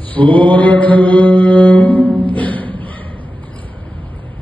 ਸੋਰਠ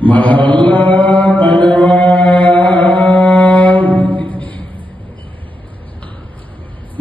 ਮਹੱਲਾ ਪੰਜਵਾ।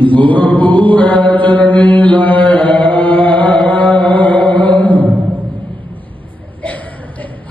ਗੁਰਪੂਰੈ ਚਰਨੀ ਲਾਇਆ।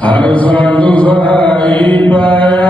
ਹਰ ਸੰਗ ਸਹਾਈ ਪਾਇਆ।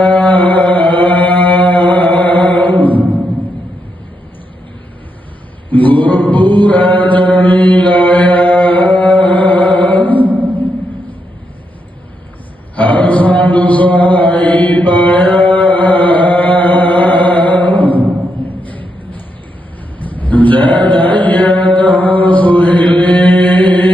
ਗੁਰਪੂਰੈ ਚਰਣੀ ਲਾਇਆ। ਹਰ ਸੰਗ ਸਹਾਈ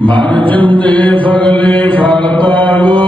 ਮਨ ਜੰਦੇ ਫਗਲੇ ਫਲ ਪਾਵੋ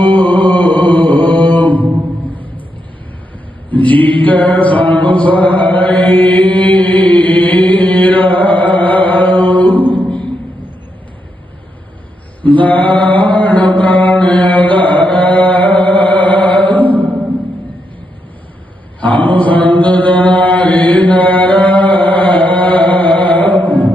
ਜੀ ਕੈ ਸੰਗ ਸਹਾਈ ਰਾਉ ਨਾਰਾਇਣ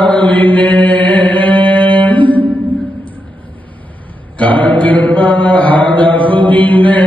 ਕਰ ਲਿਨੇ ਕਰ ਕਿਰਪਾ ਹਰ ਦਸ ਦੀਨੇ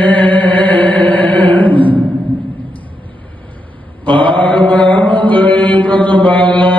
ਪਾਰ ਬ੍ਰਹਮ ਕਰੇ ਪ੍ਰਤਪਾਲਾ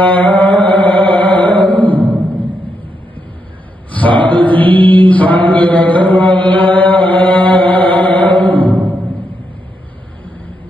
ਸਾਧ ਜੀ ਸੰਗ ਰਖਵਾਲਾ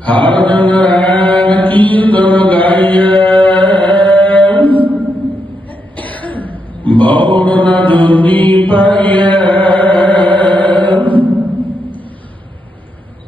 ਹਰ ਜਨ ਰੈਣ ਕੀਰਤਨ ਗਾਈਐ। ਬੌੜ ਨ ਜੁਨੀ ਪਾਈਐ।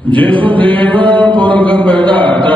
ਜਿਸ ਦੇਵ ਪੁਰਖ ਬਦਾਤਾ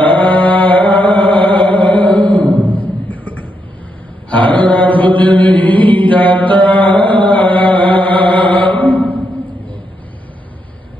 ਹਰ ਰਫਤ ਨਹੀਂ ਜਾਤਾ।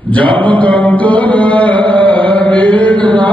ਜਬ ਕੰਕਰ ਰੇਡ ਨਾ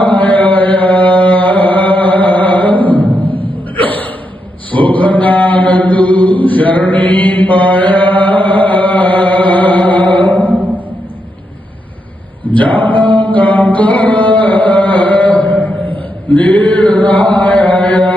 ਨਾਨਕ ਸ਼ਰਣੀ ਪਾਇਆ। ਜਬ ਕੰਕਰ ਨੇੜ ਨਾ ਆਇਆ।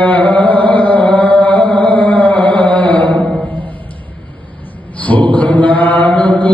ਸੁਖ ਨਾਨਕ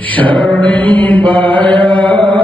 ਸ਼ਰਣੀ ਪਾਇਆ।